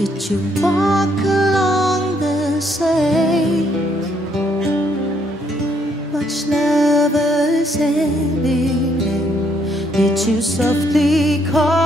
Did you walk along the same? Much lovers ending. Did you softly call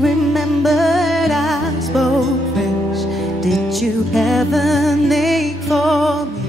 remembered I spoke French. Did you have an ache for me?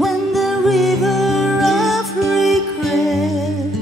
When the river of regret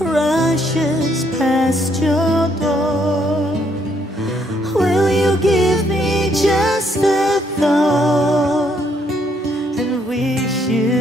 rushes past your door, will you give me just a thought and wish you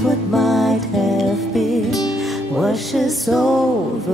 what might have been washes over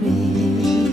me.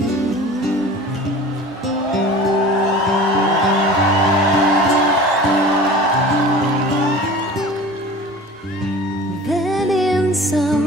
Then in some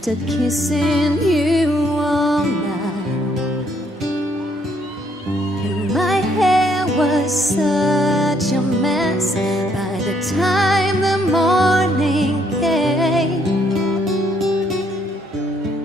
after kissing you all night. And my hair was such a mess by the time the morning came.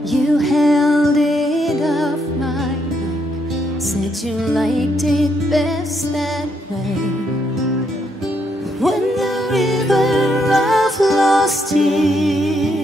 You held it off my neck, said you liked it best that way. When the river of lost tears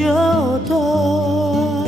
your door,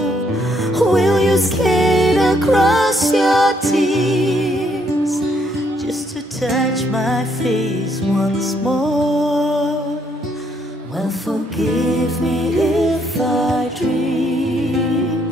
will you skate across your tears just to touch my face once more? Well, forgive me if I dream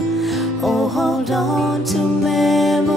or hold on to memories.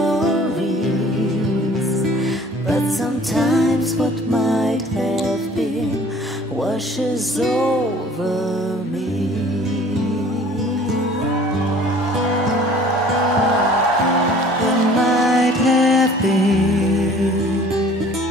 But sometimes what might have been washes over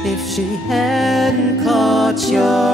if she hadn't caught your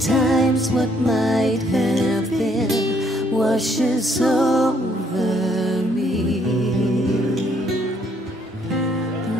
Sometimes what might have been washes over me,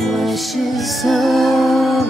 washes over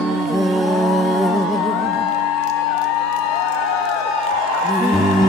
me.